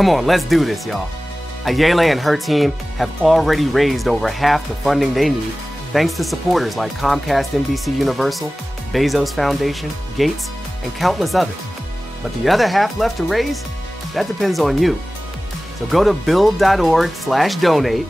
Come on, let's do this, y'all. Ayele and her team have already raised over half the funding they need thanks to supporters like Comcast NBC Universal, Bezos Foundation, Gates, and countless others. But the other half left to raise, that depends on you. So go to build.org slash donate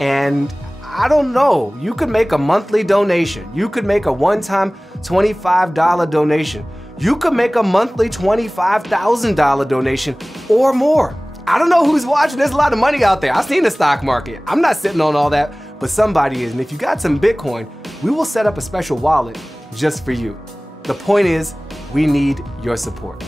and I don't know, you could make a monthly donation. You could make a one-time $25 donation. You could make a monthly $25,000 donation or more. I don't know who's watching. There's a lot of money out there. I've seen the stock market. I'm not sitting on all that, but somebody is. And if you got some Bitcoin, we will set up a special wallet just for you. The point is, we need your support.